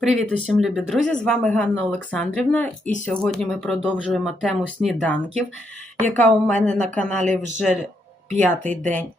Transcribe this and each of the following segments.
Привіт усім, любі друзі! З вами Ганна Олександрівна, і сьогодні ми продовжуємо тему сніданків, яка у мене на каналі вже п'ятий день.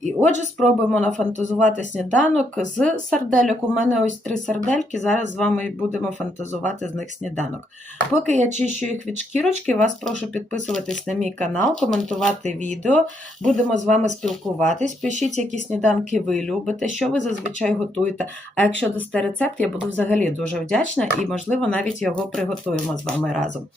І отже, спробуємо нафантазувати сніданок з сардельок. У мене ось три сардельки. Зараз з вами будемо фантазувати з них сніданок. Поки я чищу їх від шкірочки, вас прошу підписуватись на мій канал, коментувати відео. Будемо з вами спілкуватись. Пишіть, які сніданки ви любите, що ви зазвичай готуєте. А якщо дасте рецепт, я буду взагалі дуже вдячна і, можливо, навіть його приготуємо з вами разом.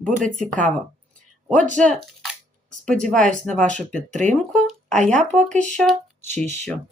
Буде цікаво. Отже, сподіваюсь на вашу підтримку, а я поки що чищу.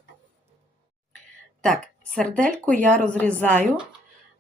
Так, сардельку я розрізаю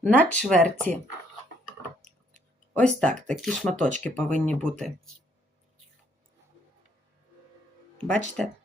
на чверті. Ось так, такі шматочки повинні бути. Бачите?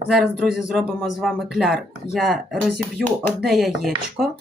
Зараз, друзі, зробимо з вами кляр. Я розіб'ю одне яєчко,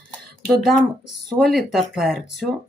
додам солі та перцю.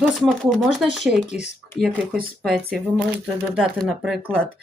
До смаку можна ще якісь, якихось спецій. Ви можете додати, наприклад,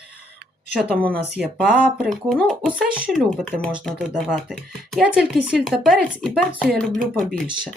що там у нас є паприку. Ну, усе, що любите, можна додавати. Я тільки сіль та перець, і перцю я люблю побільше.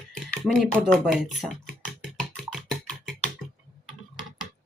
Мені подобається.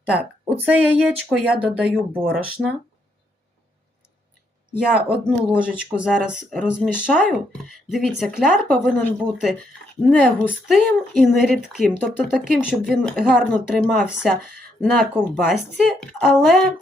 Так, у це яєчко я додаю борошна. Я одну ложечку зараз розмішаю. Дивіться, кляр повинен бути не густим і не рідким. Тобто таким, щоб він гарно тримався на ковбасці, але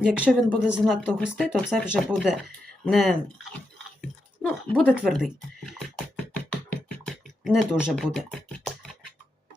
якщо він буде занадто густий, то це вже буде не ну, буде твердий. Не дуже буде.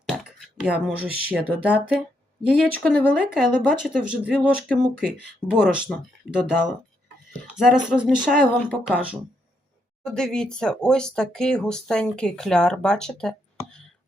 Так, я можу ще додати. Яєчко невелике, але бачите, вже дві ложки муки борошно додала. Зараз розмішаю, вам покажу. Подивіться, ось такий густенький кляр, бачите?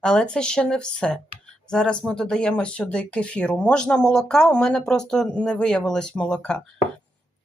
Але це ще не все. Зараз ми додаємо сюди кефіру. Можна молока, у мене просто не виявилось молока.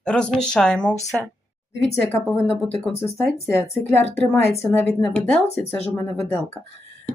Розмішаємо все. Дивіться, яка повинна бути консистенція. Цей кляр тримається навіть на виделці, це ж у мене виделка,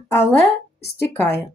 але стікає.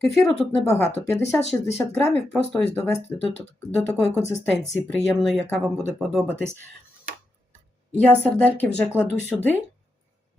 Кефіру тут небагато, 50-60 грамів, просто ось довести до, до такої консистенції приємної, яка вам буде подобатись. Я сардельки вже кладу сюди,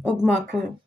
обмакую.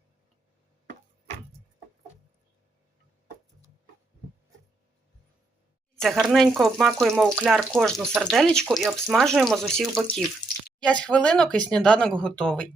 Це гарненько обмакуємо у кляр кожну сарделечку і обсмажуємо з усіх боків. 5 хвилинок і сніданок готовий.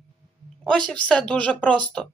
Ось і все дуже просто.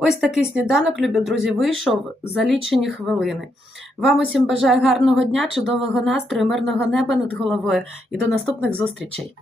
Ось такий сніданок, любі друзі, вийшов за лічені хвилини. Вам усім бажаю гарного дня, чудового настрою, мирного неба над головою і до наступних зустрічей!